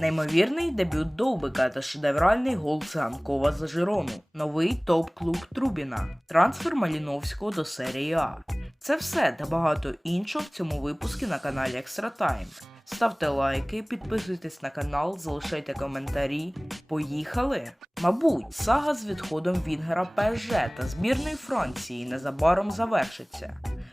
Неймовірний дебют Довбика та шедевральний гол Циганкова за Жирону. Новий топ-клуб Трубіна. Трансфер Маліновського до серії А. Це все та багато іншого в цьому випуску на каналі Extra Time. Ставте лайки, підписуйтесь на канал, залишайте коментарі. Поїхали! Мабуть, сага з відходом Вінгера ПСЖ та збірної Франції незабаром завершиться.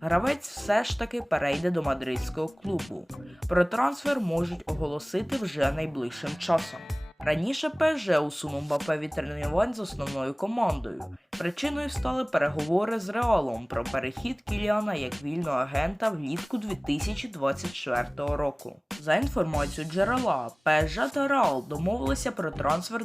Гравець все ж таки перейде до мадридського клубу. Про трансфер можуть оголосити вже найближчим часом. Раніше ПСЖ усунув Мбапе від тренувань з основною командою. Причиною стали переговори з Реалом про перехід Кіліана як вільного агента влітку 2024 року. За інформацією джерела, ПСЖ та Реал домовилися про трансфер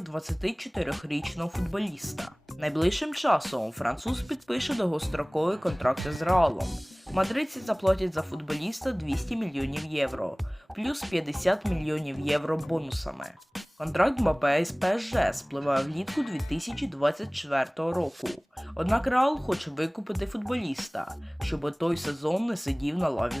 24-річного футболіста. Найближчим часом француз підпише довгостроковий контракт з Реалом. Мадридці заплатять за футболіста 200 мільйонів євро, плюс 50 мільйонів євро бонусами. Контракт Мбапе з ПСЖ спливає влітку 2024 року. Однак Реал хоче викупити футболіста, щоб той сезон не сидів на лаві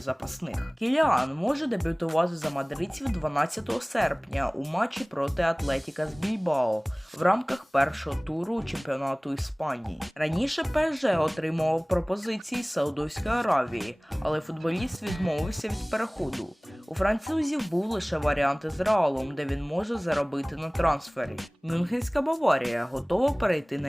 запасних. Кіліан може дебютувати за мадридців 12 серпня у матчі проти Атлетіка з Більбао в рамках першого туру чемпіонату Іспанії. Раніше ПСЖ отримував пропозиції Саудовської Аравії, але футболіст відмовився від переходу. У французів був лише варіант з Реалом, де він може заробити на трансфері. Мюнхенська Баварія готова перейти на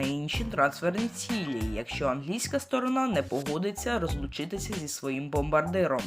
інші трансферні цілі, якщо англійська сторона не погодиться розлучитися зі своїм бомбардиром.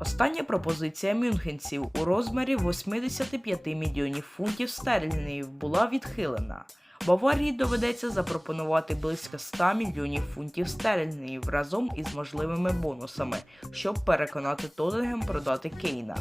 Остання пропозиція мюнхенців у розмірі 85 мільйонів фунтів стерлінгів була відхилена. Баварії доведеться запропонувати близько 100 мільйонів фунтів стерлінгів разом із можливими бонусами, щоб переконати Тоттенгем продати Кейна.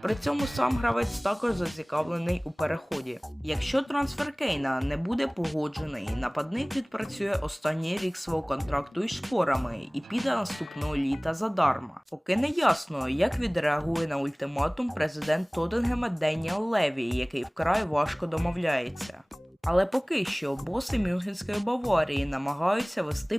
При цьому сам гравець також зацікавлений у переході. Якщо трансфер Кейна не буде погоджений, нападник відпрацює останній рік свого контракту із шпорами і піде наступного літа задарма. Поки не ясно, як відреагує на ультиматум президент Тоттенгема Деніел Леві, який вкрай важко домовляється. Але поки що боси Мюнхенської Баварії намагаються вести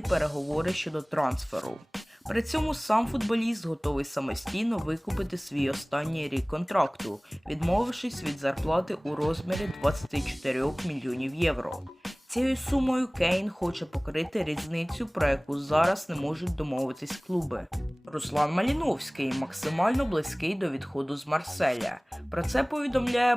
переговори щодо трансферу. При цьому сам футболіст готовий самостійно викупити свій останній рік контракту, відмовившись від зарплати у розмірі 24 мільйонів євро. Цією сумою Кейн хоче покрити різницю, про яку зараз не можуть домовитись клуби. Руслан Маліновський максимально близький до відходу з Марселя. Про це повідомляє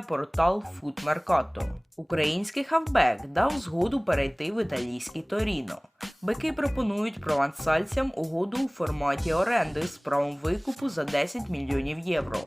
портал Mercato. Український хавбек дав згоду перейти в італійський Торіно. Бики пропонують провансальцям угоду у форматі оренди з правом викупу за 10 мільйонів євро.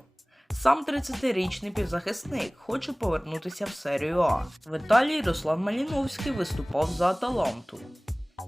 Сам 30-річний півзахисник хоче повернутися в серію А. В Італії Руслан Маліновський виступав за Аталанту.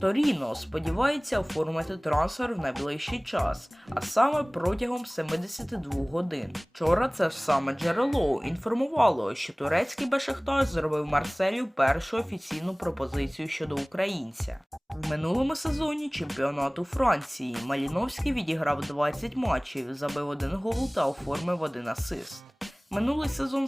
Торіно сподівається оформити трансфер в найближчий час, а саме протягом 72 годин. Вчора це ж саме джерело інформувало, що турецький Бешиктар зробив Марселю першу офіційну пропозицію щодо українця. В минулому сезоні чемпіонату Франції Маліновський відіграв 20 матчів, забив один гол та оформив один асист. Минулий сезон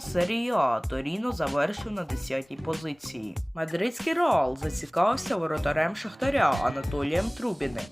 серії А Торіно завершив на 10-й позиції. Мадридський Реал зацікавився воротарем Шахтаря Анатолієм Трубіним.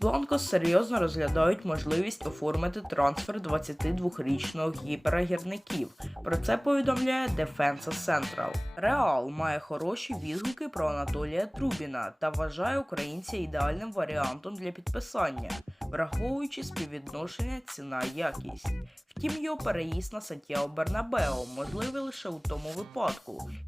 Бланкос серйозно розглядають можливість оформити трансфер 22-річного гіпера гірників. Про це повідомляє Defensa Central. Реал має хороші відгуки про Анатолія Трубіна та вважає українця ідеальним варіантом для підписання, враховуючи співвідношення ціна-якість. Втім, його переїзд на Сантьяго Бернабео можливий лише у тому випадку,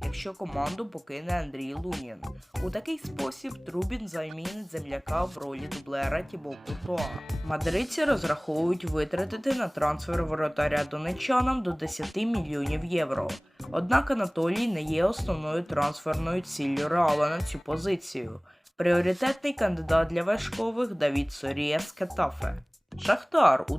якщо команду покине Андрій Лунін. У такий спосіб Трубін замінить земляка в ролі дублера Тібо Куртуа. Мадридці розраховують витратити на трансфер воротаря донечанам до 10 мільйонів євро. Однак Анатолій не є основною трансферною ціллю Реала на цю позицію. Пріоритетний кандидат для вершкових Давід Сорія з Кетафе. Шахтар у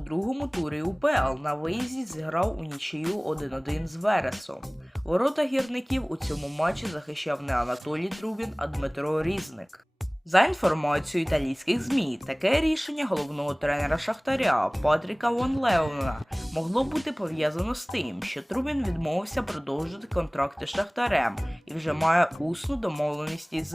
другому турі УПЛ на виїзді зіграв у нічию 1-1 з Вересом. Ворота гірників у цьому матчі захищав не Анатолій Трубін, а Дмитро Різник. За інформацією італійських ЗМІ, таке рішення головного тренера Шахтаря Патріка Вон Леона могло бути пов'язано з тим, що Трубін відмовився продовжити контракти з Шахтарем і вже має усну домовленість із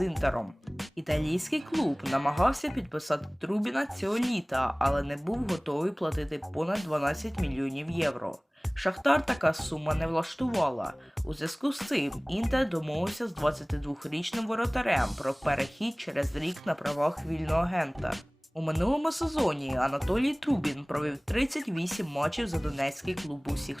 Інтером. Італійський клуб намагався підписати Трубіна цього літа, але не був готовий платити понад 12 мільйонів євро. Шахтар така сума не влаштувала. У зв'язку з цим Інтер домовився з 22-річним воротарем про перехід через рік на правах вільного агента. У минулому сезоні Анатолій Трубін провів 38 матчів за донецький клуб у всіх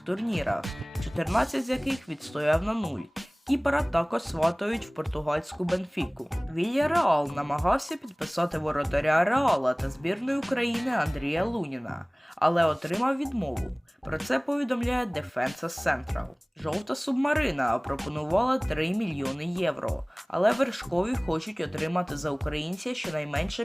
турнірах, 14 з яких відстояв на нуль. Кіпера також сватають в португальську Бенфіку. Вілья Реал намагався підписати воротаря Реала та збірної України Андрія Луніна, але отримав відмову. Про це повідомляє Defensa Central. Жовта субмарина пропонувала 3 мільйони євро, але вершкові хочуть отримати за українця щонайменше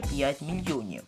5 мільйонів.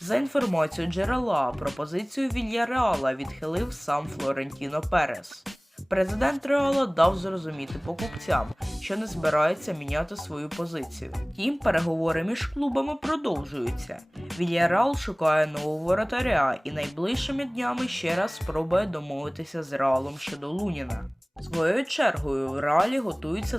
За інформацією джерела, пропозицію Вільяреала відхилив сам Флорентіно Перес. Президент Реала дав зрозуміти покупцям, що не збирається міняти свою позицію. Втім, переговори між клубами продовжуються. Вільяреал шукає нового воротаря і найближчими днями ще раз спробує домовитися з Реалом щодо Луніна. Своєю чергою в Реалі готуються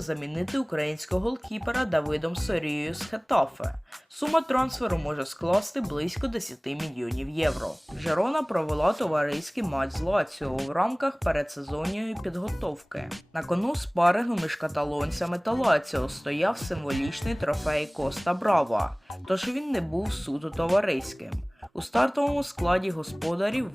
замінити українського голкіпера Давидом Сорією з Хетафе. Сума трансферу може скласти близько 10 мільйонів євро. Жерона провела товариський матч з Лаціо в рамках передсезонної підготовки. На кону спарингу між каталонцями та Лаціо стояв символічний трофей Коста Брава, тож він не був суто товариським. У стартовому складі господарів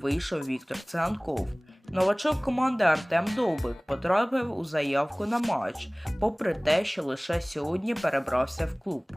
вийшов Віктор Цианков. Новачок команди Артем Довбик потрапив у заявку на матч, попри те, що лише сьогодні перебрався в клуб.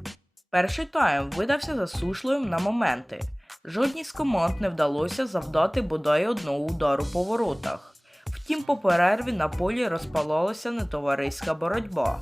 Перший тайм видався засушливим на моменти. Жодній з команд не вдалося завдати бодай одного удару по воротах. Втім, по перерві на полі розпалалася нетовариська боротьба.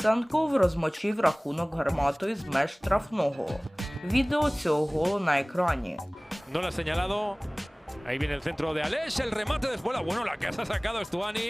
Цанков розмочив рахунок гарматою з меж штрафного. Відео цього голу на екрані. No lo ha señalado. Ahí viene el centro de Aleix. El remate después. la- Bueno, la que ha sacado Estuani.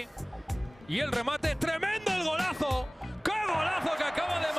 Y el remate. ¡Tremendo el golazo! ¡Qué golazo que acaba de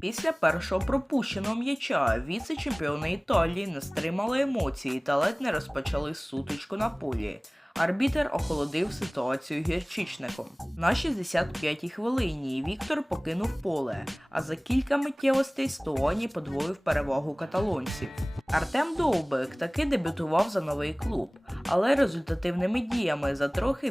Після першого пропущеного м'яча віце-чемпіони Італії не стримали емоції та ледь не розпочали сутичку на полі. Арбітер охолодив ситуацію гірчичником. На 65-й хвилині Віктор покинув поле, а за кілька миттєвостей Стуані подвоїв перевагу каталонців. Артем Довбик таки дебютував за новий клуб, але результативними діями за трохи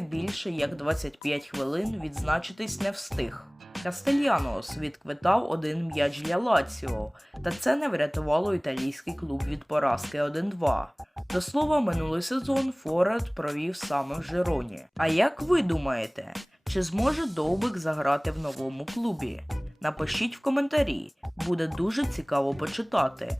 більше як 25 хвилин відзначитись не встиг. Кастельянос відквитав один м'яч для Лаціо, та це не врятувало італійський клуб від поразки 1-2. До слова, минулий сезон Форет провів саме в Жироні. А як ви думаєте, чи зможе Довбик заграти в новому клубі? Напишіть в коментарі, буде дуже цікаво почитати.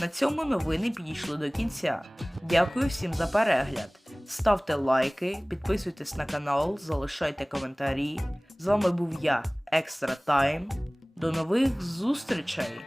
На цьому новини підійшли до кінця. Дякую всім за перегляд. Ставте лайки, підписуйтесь на канал, залишайте коментарі. З вами був я, Екстра Тайм. До нових зустрічей!